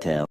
tell.